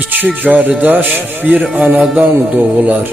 İki kardeş bir anadan doğular.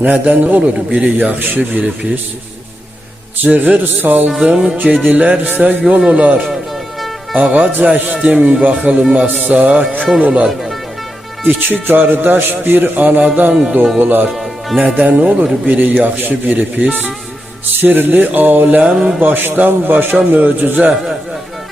Neden olur biri yaxşı, biri pis? Cığır saldım, gedilərsə yol olar. Ağac əkdim, baxılmazsa kol olar. İki qardaş bir anadan doğular. Nədən olur biri yaxşı, biri pis? Sirli aləm başdan başa möcüzə.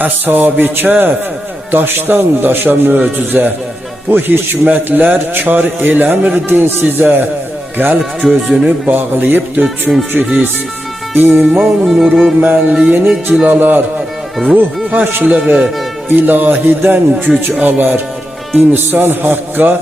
Əsabi kəf daşdan daşa möcüzə. Bu hikmətlər kar eləmir din sizə. Qəlb gözünü bağlayıbdır çünki his. İman nuru mənliyini cilalar. Ruh paşlığı ilahidən güc alar. İnsan haqqa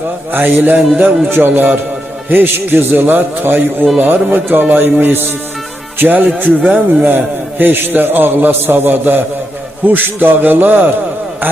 əyləndə ucalar. Heç qızıla tay olarmı qalayımız? Gəl güvənmə, heç də ağla savada. Huş dağılar,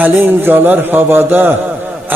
əlin qalar havada.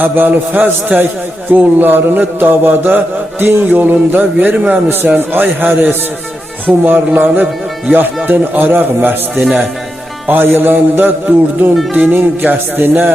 Əbəlfəz tək qollarını davada din yolunda verməmisən ay həris. Xumarlanıb yatdın araq məstinə. Ayılanda durdun dinin qəsdinə.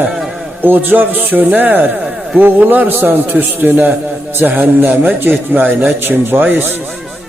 Ocaq sönər, boğularsan tüstünə. Cəhənnəmə getməyinə kim bais?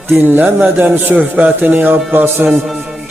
Dinləmədən söhbətini Abbasın,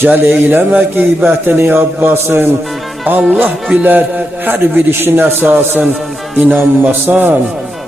gəl eyləmə qeybətini Abbasın. Allah bilər hər bir işin əsasın. İnanmasan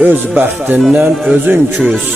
öz bəxtindən özün küs.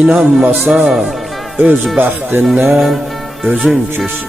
İnanmasan öz bəxtindən özün küs.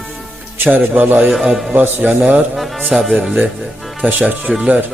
Kərbəlayı Abbas yanar, səbirli. Təşəkkürlər.